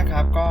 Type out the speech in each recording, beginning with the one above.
นะครับก็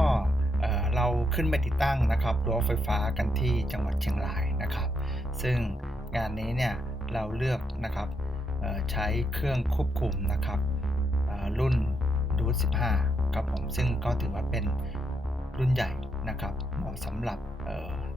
เราขึ้นไปติดตั้งนะครับรั้วไฟฟ้ากันที่จังหวัดเชียงรายนะครับ ซึ่งงานนี้เนี่ยเราเลือกนะครับใช้เครื่องควบคุมนะครับรุ่นดูด15ครับผมซึ่งก็ถือว่าเป็นรุ่นใหญ่นะครับเหมาะสำหรับ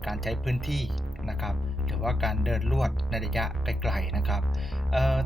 การใช้พื้นที่นะครับหรือว่าการเดินลวดในระยะไกลๆนะครับ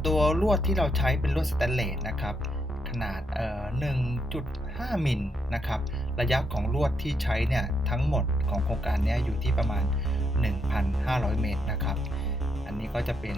ตัวลวดที่เราใช้เป็นลวดสแตนเลสนะครับ นาดเอ่อ1.5 มิลนะครับ ระยะของลวดที่ใช้เนี่ยทั้งหมดของโครงการนี้อยู่ที่ประมาณ 1,500 เมตรนะครับ อันนี้ก็จะเป็น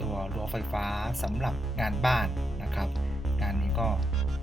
ตัวรั้วไฟฟ้าสำหรับงานบ้านนะครับ งานนี้ก็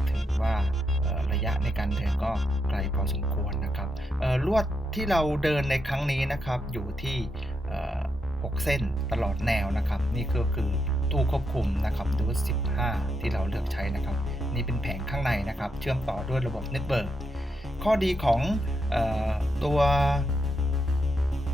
ถือว่าระยะในการเดินก็ไกลพอสมควรนะครับเออลวดที่เราเดินในครั้งนี้นะครับอยู่ที่เอ่อ6เส้นตลอดแนวนะครับ นี่ก็คือ ตู้ควบคุมนะครับดูส15 ที่เราเลือกใช้นะครับ นี่เป็นแผงข้างในนะครับ เชื่อมต่อด้วยระบบเน็ตเวิร์กข้อดีของออตัว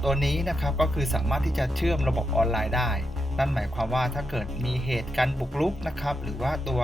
ตัวนี้นะครับก็คือสามารถที่จะเชื่อมระบบออนไลน์ได้ นั่นหมายความว่าถ้าเกิดมีเหตุการณ์บุกรุกนะครับ หรือว่าตัว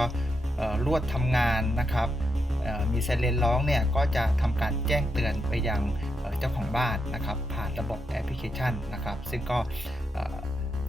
ลวดทำงานนะครับมีไซเรนร้องเนี่ยก็จะทำการแจ้งเตือนไปยังเจ้าของบ้านนะครับ ผ่านระบบแอปพลิเคชันนะครับ ซึ่งก็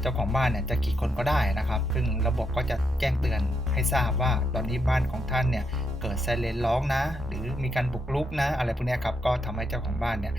เจ้าของบ้านเนี่ยจะกี่คนก็ได้นะครับ ซึ่งระบบก็จะแจ้งเตือนให้ทราบว่าตอนนี้บ้านของท่านเนี่ยเกิดไซเรนร้องนะ หรือมีการบุกรุกนะ อะไรพวกนี้ครับก็ทำให้เจ้าของบ้านเนี่ย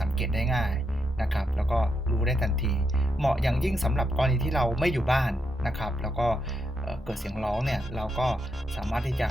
สังเกตได้ง่ายนะครับ แล้วก็รู้ได้ทันที เหมาะอย่างยิ่งสำหรับกรณีที่เราไม่อยู่บ้านนะครับ แล้วก็เกิดเสียงร้องเนี่ยเราก็สามารถที่จะ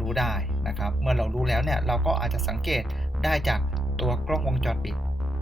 รู้ได้นะครับ เมื่อเรารู้แล้วเนี่ยเราก็อาจจะสังเกตได้จากตัวกล้องวงจรปิด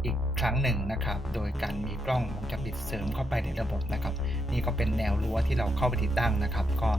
อีกครั้งหนึ่งนะครับ โดยการมีกล้องวงจรปิดเสริมเข้าไปในระบบนะครับ นี่ก็เป็นแนวรั้วที่เราเข้าไปติดตั้งนะครับ ก็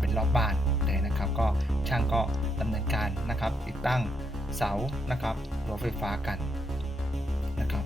เป็นรอบบ้านเลยนะครับ ก็ช่างก็ดำเนินการนะครับ ติดตั้งเสานะครับรั้วไฟฟ้ากันนะครับ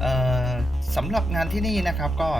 เออสำหรับงานที่นี่นะครับก็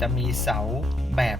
จะมีเสาแบบ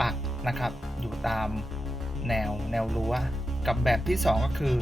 ปักนะครับ อยู่ตามแนวแนวรั้วกับแบบที่ 2 ก็คือ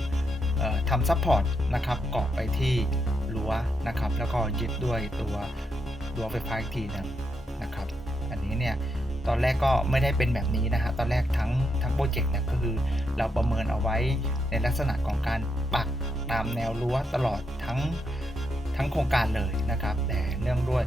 ออทำซัพพอร์ตนะครับเกาะไปที่ รั้วนะครับ แล้วก็ยึดด้วยตัวรั้วไฟฟ้าอีกทีหนึงนะครับ อันนี้เนี่ยตอนแรกก็ไม่ได้เป็นแบบนี้นะฮะตอนแรกทั้งทั้งโปรเจกต์เนี่ยก็คือเราประเมินเอาไว้ในลักษณะของการปักตามแนวรั้วตลอดทั้งทั้งโครงการเลยนะครับ แต่เนื่องด้วย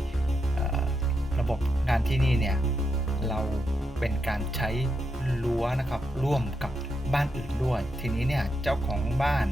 ระบบงานที่นี่เนี่ยเราเป็นการใช้รั้วนะครับร่วมกับบ้านอื่นด้วย ทีนี้เนี่ยเจ้าของบ้าน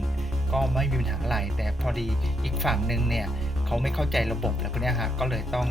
ก็ไม่มีปัญหาอะไรแต่พอดีอีกฝั่งหนึ่งเนี่ยเขาไม่เข้าใจระบบแล้วพวกเนี้ยฮะก็เลยต้อง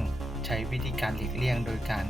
ใช้วิธีการหลีกเลี่ยง โดยการ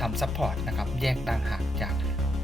ทำซัพพอร์ตนะครับแยกต่างหากจาก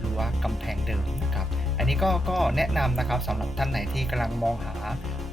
รั้วกำแพงเดิมนะครับอันนี้ก็ก็แนะนำนะครับสำหรับท่านไหนที่กำลังมองหา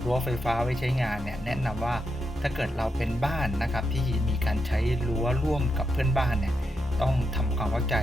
รั้วไฟฟ้าไว้ใช้งานเนี่ยแนะนำว่าถ้าเกิดเราเป็นบ้านนะครับที่มีการใช้รั้วร่วมกับเพื่อนบ้านเนี่ยต้องทำความเข้าใจ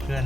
เพื่อน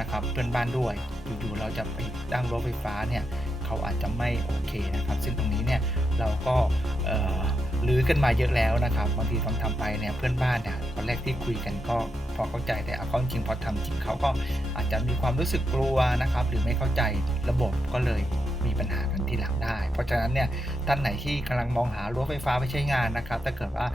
นะครับเพื่อนบ้านด้วยอยู่ๆเราจะไปตั้งรั้วไฟฟ้าเนี่ย เขาอาจจะไม่โอเคนะครับ ซึ่งตรงนี้เนี่ยเราก็เอ่อลือกันมาเยอะแล้วนะครับบางทีตอนทำไปเนี่ยเพื่อนบ้านเนี่ยตอนแรกที่คุยกันก็พอเข้าใจแต่เอาเข้าจริงพอทำจริงเขาก็อาจจะมีความรู้สึกกลัวนะครับ หรือไม่เข้าใจระบบก็เลยมีปัญหากันทีหลังได้ เพราะฉะนั้นเนี่ยท่านไหนที่กำลังมองหารั้วไฟฟ้าไปใช้งานนะครับ ถ้าเกิดว่า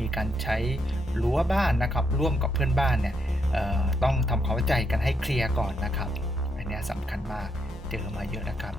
มีการใช้รั้วบ้านนะครับ ร่วมกับเพื่อนบ้านเนี่ยต้องทำความเข้าใจกันให้เคลียร์ก่อนนะครับ อันนี้ยสำคัญมากเจอมาเยอะนะครับ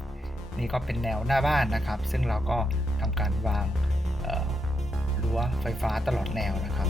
นี่ก็เป็นแนวหน้าบ้านนะครับ ซึ่งเราก็ทำการวางรั้วไฟฟ้าตลอดแนวนะครับ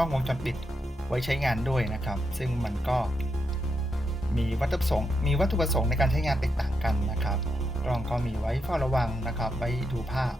ล้องวงจรปิดไว้ใช้งานด้วยนะครับ ซึ่งมันก็มีวัตถุประสงค์มีวัตถุประสงค์ในการใช้งานแตกต่างกันนะครับ กล้องก็มีไว้เฝ้าระวังนะครับ ไว้ดูภาพ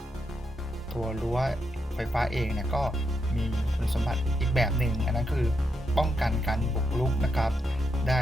ตัวรั้วไฟฟ้าเองเนี่ยก็มีคุณสมบัติอีกแบบหนึ่งอันนั้นคือป้องกันการบุกรุกนะครับ ได้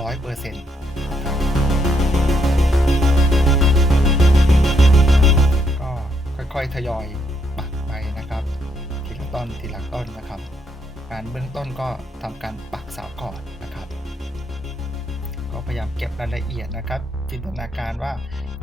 ร้อยเปอร์เซ็นต์ก็ค่อยๆทยอยปักไปนะครับ ทีละต้นทีละต้นนะครับ การเบื้องต้นก็ทำการปักเสาก่อนนะครับ ก็พยายามเก็บรายละเอียดนะครับ จินตนาการว่า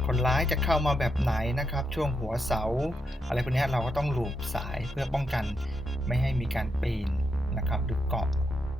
คนร้ายจะเข้ามาแบบไหนนะครับ ช่วงหัวเสา อะไรพวกนี้เราก็ต้องหลูบสายเพื่อป้องกันไม่ให้มีการปีนนะครับหรือเกาะ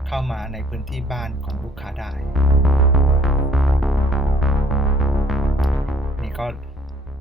เข้ามาในพื้นที่บ้านของลูกค้าได้ นี่ก็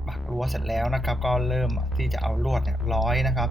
ปักรั้วเสร็จแล้วนะครับ ก็เริ่มที่จะเอาลวดเนี่ยร้อยนะครับ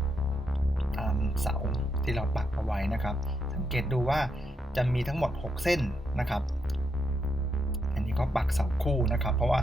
ตามเสา ที่เราปักเอาไว้นะครับ สังเกตดูว่าจะมีทั้งหมด 6 เส้นนะครับ อันนี้ก็ปักเสาคู่นะครับ เพราะว่า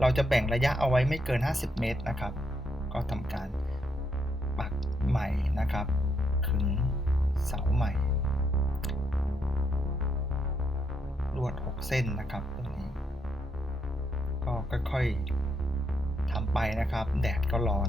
เราจะแบ่งระยะเอาไว้ไม่เกิน 50 เมตรนะครับ ก็ทำการปักใหม่นะครับขึงเสาใหม่ ลวด 6 เส้นนะครับตรงนี้ ก็ค่อยๆทำไปนะครับ แดดก็ร้อน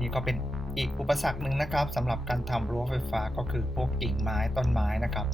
นี่ก็เป็นอีกอุปสรรคหนึ่งนะครับสำหรับการทำรั้วไฟฟ้าก็คือพวกกิ่งไม้ต้นไม้นะครับ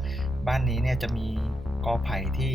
บ้านนี้เนี่ยจะมีกอไผ่ที่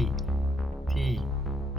ที่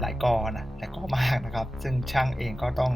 หลายกอนะหลายกอมากนะครับ ซึ่งช่างเองก็ต้อง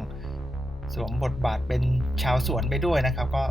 สวมบทบาทเป็นชาวสวนไปด้วยนะครับ ก็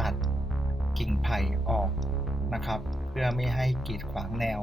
ตัดกิ่งไผ่ออกนะครับ เพื่อไม่ให้กีดขวางแนว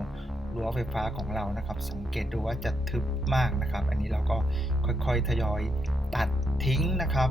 รั้วไฟฟ้าของเรานะครับ สังเกตดูว่าจะทึบมากนะครับ อันนี้เราก็ค่อยๆทยอยตัดทิ้งนะครับ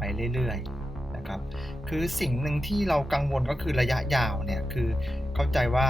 ไปเรื่อยๆนะครับคือสิ่งหนึ่งที่เรากังวลก็คือระยะยาวเนี่ยคือเข้าใจว่า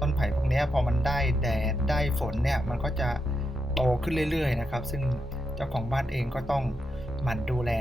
ต้นไผ่พวกนี้พอมันได้แดดได้ฝนเนี่ยมันก็จะโตขึ้นเรื่อยๆนะครับ ซึ่งเจ้าของบ้านเองก็ต้องหมั่นดูแล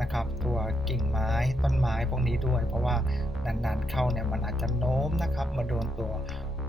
นะครับ ตัวกิ่งไม้ต้นไม้พวกนี้ด้วย เพราะว่านานๆเข้าเนี่ยมันอาจจะโน้มนะครับ มาโดนตัว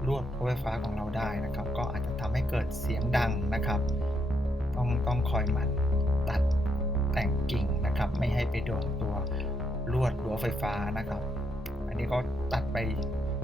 ลวดไฟฟ้าของเราได้นะครับ ก็อาจจะทำให้เกิดเสียงดังนะครับ ต้องต้องคอยหมั่นตัด แต่งกิ่งนะครับ ไม่ให้ไปโดนตัวลวดรั้วไฟฟ้านะครับ อันนี้ก็ตัดไป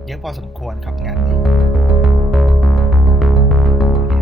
เยอะพอสมควรครับงานนี้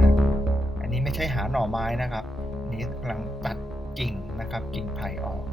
นอันนี้ไม่ใช่หาหน่อไม้นะครับนนี้กำลังตัดกิ่งนะครับ กิ่งไผ่ออก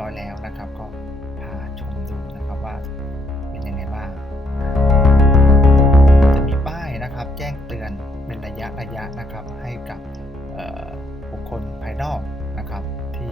ร้อยแล้วนะครับ ก็พาชมดูนะครับว่าเป็นยังไงบ้าง จะมีป้ายนะครับแจ้งเตือนเป็นระยะระยะนะครับ ให้กับบุคคลภายนอกนะครับที่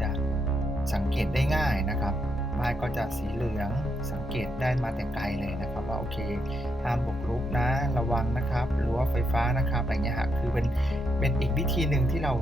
จะสังเกตได้ง่ายนะครับป้ายก็จะสีเหลืองสังเกตได้มาแต่ไกลเลยนะครับว่าโอเคห้ามบุกรุกนะระวังนะครับรั้วไฟฟ้านะครับอะไรเงี้ยฮะคือเป็นเป็นอีกวิธีหนึ่งที่เรา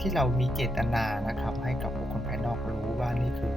ที่เรามีเจตนานะครับ ให้กับบุคคลภายนอกรู้ว่านี่คือ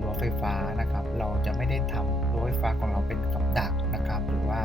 รั้วไฟฟ้านะครับ เราจะไม่ได้ทำรั้วไฟฟ้าของเราเป็นกับดักนะครับ หรือว่า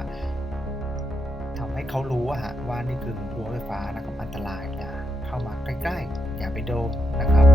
ทำให้เขารู้อะฮะว่านี่คือรั้วไฟฟ้านะครับอันตรายอย่าเข้ามาใกล้ ๆ อย่าไปโดนนะครับ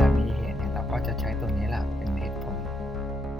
ถ้ามีเหตุเนี่ยเราก็จะใช้ตัวนี้แหละเป็นเหตุผล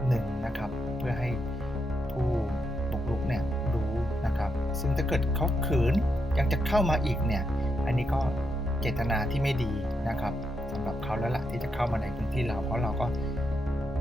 หนึ่งนะครับ เพื่อให้ผู้บุกรุกเนี่ยรู้นะครับ ซึ่งถ้าเกิดเขาขืนยังจะเข้ามาอีกเนี่ย อันนี้ก็เจตนาที่ไม่ดีนะครับสำหรับเขาแล้วล่ะที่จะเข้ามาในพื้นที่เรา เพราะเราก็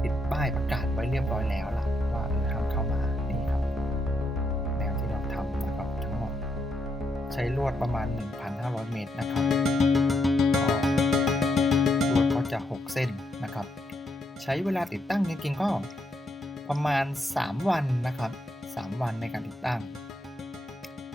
ติดป้ายประกาศไว้เรียบร้อยแล้วล่ะว่าเออห้ามเข้ามานี่ครับแนวที่เราทำนะครับทั้งหมดใช้ลวดประมาณ 1,500 เมตรนะครับลวดก็จะ 6 เส้นนะครับ ใช้เวลาติดตั้งจริงๆก็ประมาณ 3 วันนะครับ 3 วันในการติดตั้ง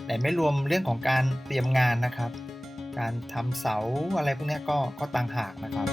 แต่ไม่รวมเรื่องของการเตรียมงานนะครับ การทำเสาอะไรพวกนี้ก็ก็ต่างหากนะครับ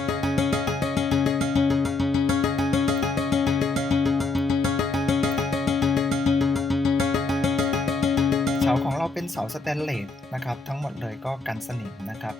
เสาของเราเป็นเสาสแตนเลสนะครับ ทั้งหมดเลยก็กันสนิมนะครับ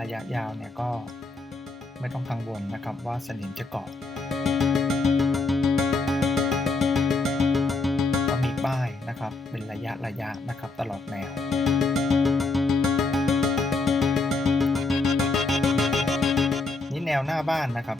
ระยะยาวเนี่ยก็ไม่ต้องกังวลนะครับว่าสนิมจะเกาะก็มีป้ายนะครับเป็นระยะระยะนะครับตลอดแนว วหน้าบ้านนะครับ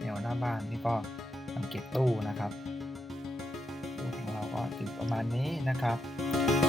แนวหน้าบ้านนี่ก็สังเกตตู้นะครับตู้ของเราก็อยู่ประมาณนี้นะครับ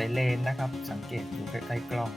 มีไซเรนนะครับ สังเกตอยู่ใกล้ๆกล้อง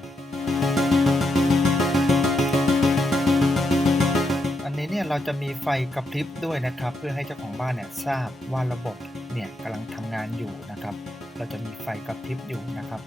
อันนี้เนี่ยเราจะมีไฟกระพริบด้วยนะครับ เพื่อให้เจ้าของบ้านเนี่ยทราบว่าระบบเนี่ยกำลังทำงานอยู่นะครับ เราจะมีไฟกระพริบอยู่นะครับ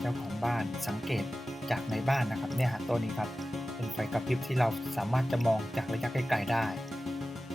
เจ้าของบ้านสังเกตจากในบ้านนะครับเนี่ยตัวนี้ครับเป็นไฟกระพริบที่เราสามารถจะมองจากระยะไกลๆได้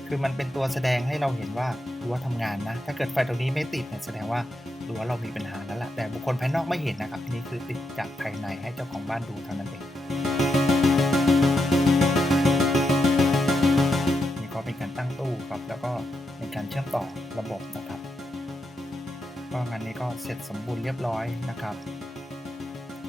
คือมันเป็นตัวแสดงให้เราเห็นว่ารั้วทำงานนะ ถ้าเกิดไฟตรงนี้ไม่ติดเนี่ยแสดงว่า รั้วเรามีปัญหาแล้วล่ะแต่บุคคลภายนอกไม่เห็นนะครับนี่คือติดจากภายในให้เจ้าของบ้านดูเท่านั้นเองนี่ก็เป็นการตั้งตู้ครับแล้วก็เป็นการเชื่อมต่อระบบนะครับก็งานนี้ก็เสร็จสมบูรณ์เรียบร้อยนะครับ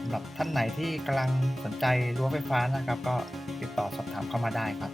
สำหรับท่านไหนที่กำลังสนใจรั้วไฟฟ้านะครับ ก็ติดต่อสอบถามเข้ามาได้ครับ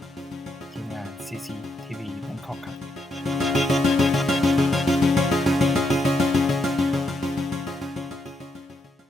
ทีมงาน CCTV บงกอกครับ